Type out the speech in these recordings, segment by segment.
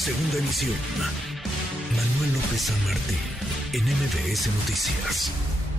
Segunda emisión. Manuel López San Martín, en MBS Noticias.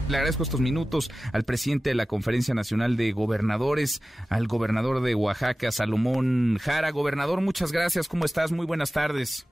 Le agradezco estos minutos al presidente de la Conferencia Nacional de Gobernadores, al gobernador de Oaxaca, Salomón Jara. Gobernador, muchas gracias. ¿Cómo estás? Muy buenas tardes.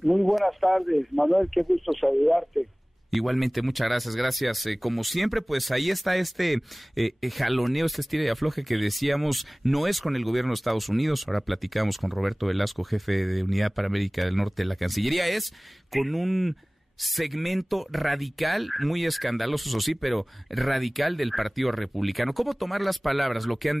Muy buenas tardes, Manuel. Qué gusto saludarte. Igualmente, muchas gracias, gracias. Eh, como siempre, pues ahí está este eh, eh, jaloneo, este estilo de afloje que decíamos, no es con el gobierno de Estados Unidos, ahora platicamos con Roberto Velasco, jefe de Unidad para América del Norte de la Cancillería, es con un segmento radical, muy escandaloso, eso sí, pero radical del Partido Republicano. ¿Cómo tomar las palabras, lo que han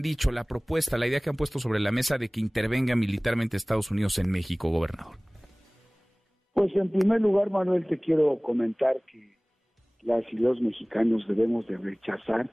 dicho, la propuesta, la idea que han puesto sobre la mesa de que intervenga militarmente Estados Unidos en México, gobernador? Pues en primer lugar, Manuel, te quiero comentar que las y los mexicanos debemos de rechazar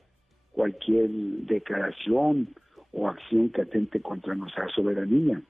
cualquier declaración o acción que atente contra nuestra soberanía.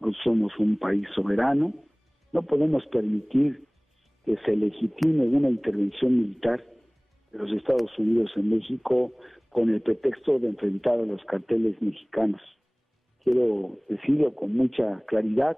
No somos un país soberano, no podemos permitir que se legitime una intervención militar de los Estados Unidos en México con el pretexto de enfrentar a los carteles mexicanos. Quiero decirlo con mucha claridad,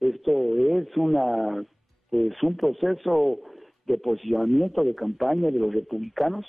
esto es una pues un proceso de posicionamiento de campaña de los republicanos,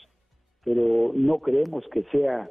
pero no creemos que sea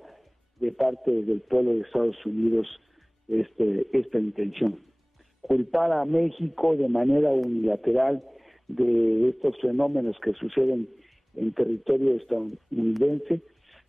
de parte del pueblo de Estados Unidos este, esta intención. Culpar a México de manera unilateral de estos fenómenos que suceden en territorio estadounidense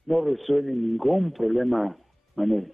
no resuelve ningún problema, Manuel.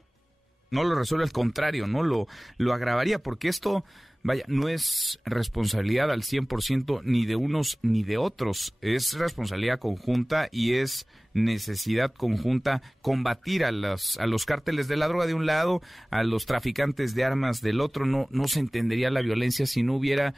No lo resuelve, al contrario, no lo, lo agravaría, porque esto vaya, no es responsabilidad al 100% ni de unos ni de otros, es responsabilidad conjunta y es necesidad conjunta combatir a los, a los cárteles de la droga de un lado, a los traficantes de armas del otro, no, no se entendería la violencia si no hubiera,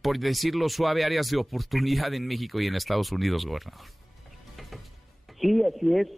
por decirlo suave, áreas de oportunidad en México y en Estados Unidos, gobernador. Sí, así es,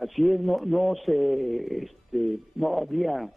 así es, no, no se, este, no había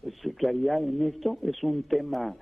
pues, claridad en esto. Es un tema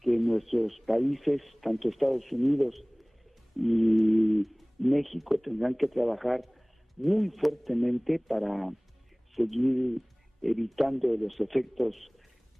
que nuestros países, tanto Estados Unidos y México, tendrán que trabajar muy fuertemente para seguir evitando los efectos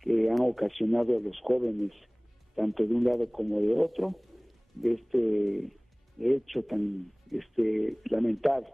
que han ocasionado a los jóvenes, tanto de un lado como de otro, de este hecho tan este lamentable.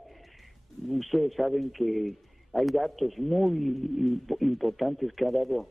Ustedes saben que hay datos muy importantes que ha dado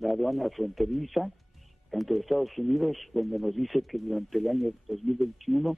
la aduana fronteriza, tanto de Estados Unidos, donde nos dice que durante el año 2021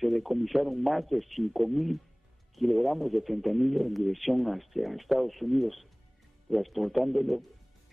se decomisaron más de 5 mil kilogramos de fentanilo en dirección hacia Estados Unidos, transportándolo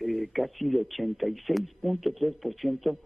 eh, casi de 86.3%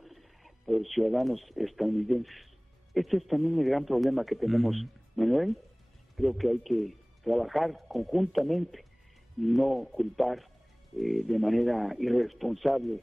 por ciudadanos estadounidenses. Este es también el gran problema que tenemos, Manuel. Creo que hay que trabajar conjuntamente no culpar eh, de manera irresponsable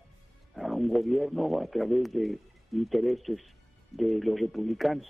a un gobierno a través de intereses de los republicanos.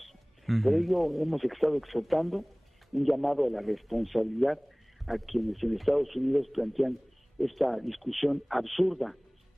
Por ello hemos estado exhortando un llamado a la responsabilidad a quienes en Estados Unidos plantean esta discusión absurda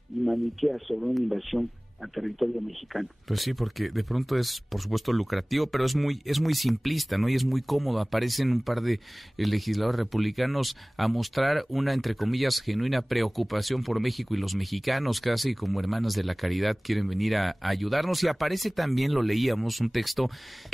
y maniquea sobre una invasión al territorio mexicano. Pues sí, porque de pronto es, por supuesto, lucrativo, pero es muy, es muy simplista, ¿no? Y es muy cómodo. Aparecen un par de eh, legisladores republicanos a mostrar una, entre comillas, genuina preocupación por México y los mexicanos, casi como hermanas de la caridad, quieren venir a, ayudarnos. Y aparece también, lo leíamos, un texto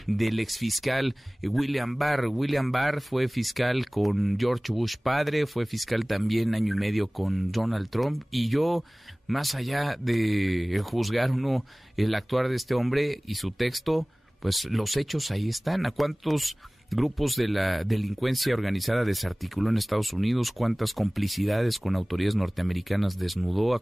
del exfiscal eh, William Barr. William Barr fue fiscal con George Bush padre, fue fiscal también año y medio con Donald Trump, y yo más allá de juzgar uno el actuar de este hombre y su texto, pues los hechos ahí están. ¿A cuántos grupos de la delincuencia organizada desarticuló en Estados Unidos? ¿Cuántas complicidades con autoridades norteamericanas desnudó? ¿A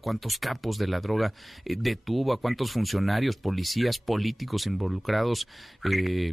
cuántos capos de la droga eh, detuvo? ¿A cuántos funcionarios, policías, políticos involucrados eh,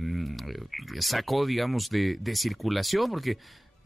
sacó, digamos, de circulación? Porque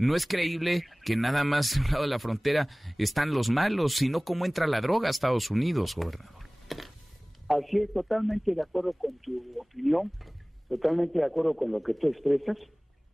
no es creíble que nada más un lado de la frontera están los malos, sino cómo entra la droga a Estados Unidos, gobernador. Así es, totalmente de acuerdo con tu opinión, totalmente de acuerdo con lo que tú expresas,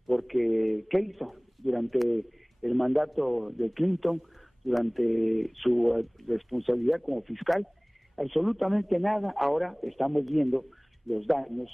porque ¿qué hizo durante el mandato de Clinton, durante su responsabilidad como fiscal? Absolutamente nada. Ahora estamos viendo los daños,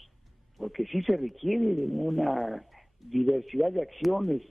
porque sí se requiere de una diversidad de acciones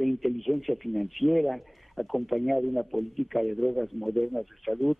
de inteligencia financiera, acompañada de una política de drogas modernas de salud,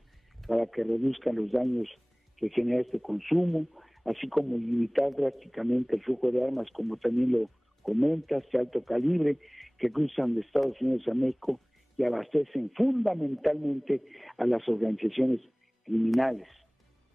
para que reduzcan los daños que genera este consumo, así como limitar drásticamente el flujo de armas, como también lo comentas, de alto calibre, que cruzan de Estados Unidos a México y abastecen fundamentalmente a las organizaciones criminales.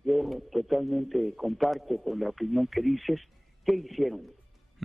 Yo totalmente comparto con la opinión que dices. ¿Qué hicieron?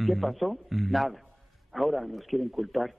¿Qué pasó? Nada. Ahora nos quieren culpar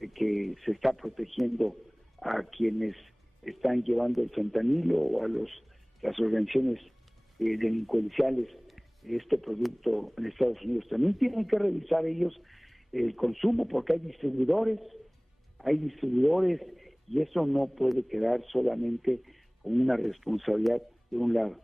de que se está protegiendo a quienes están llevando el fentanilo o a los las organizaciones eh, delincuenciales este producto en Estados Unidos. También tienen que revisar ellos el consumo porque hay distribuidores, hay distribuidores y eso no puede quedar solamente con una responsabilidad de un lado.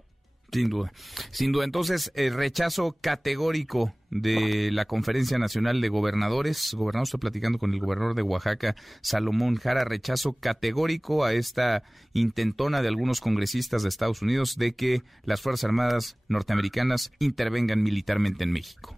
Sin duda, sin duda. Entonces, el rechazo categórico de la Conferencia Nacional de Gobernadores. Gobernador, estoy platicando con el gobernador de Oaxaca, Salomón Jara, rechazo categórico a esta intentona de algunos congresistas de Estados Unidos de que las Fuerzas Armadas norteamericanas intervengan militarmente en México.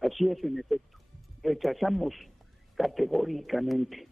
Así es, en efecto. Rechazamos categóricamente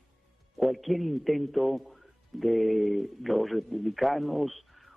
cualquier intento de los republicanos,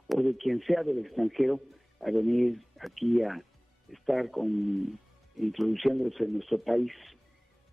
o de quien sea del extranjero a venir aquí a estar con introduciéndose en nuestro país.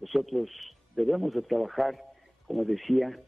Nosotros debemos de trabajar, como decía,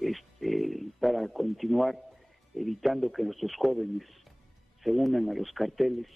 este, para continuar evitando que nuestros jóvenes se unan a los carteles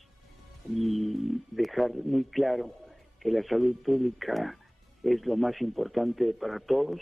y dejar muy claro que la salud pública es lo más importante para todos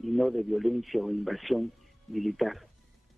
y no de violencia o invasión militar.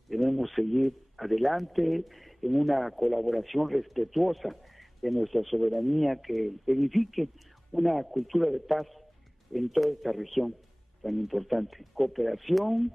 Debemos seguir adelante en una colaboración respetuosa de nuestra soberanía que edifique una cultura de paz en toda esta región tan importante. Cooperación,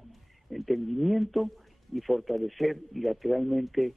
entendimiento y fortalecer bilateralmente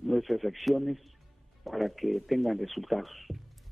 nuestras acciones para que tengan resultados.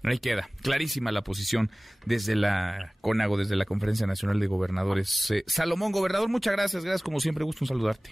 Ahí queda, clarísima la posición desde la CONAGO, desde la Conferencia Nacional de Gobernadores. Eh, Salomón, gobernador, muchas gracias, gracias como siempre, gusto en saludarte.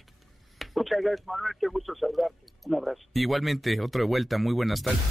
Muchas gracias, Manuel. Qué gusto saludarte. Un abrazo. Igualmente, otro de vuelta. Muy buenas tardes.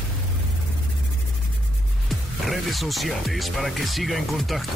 Redes sociales para que siga en contacto: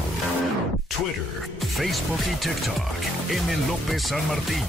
Twitter, Facebook y TikTok. M. López San Martín.